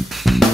Mm-hmm.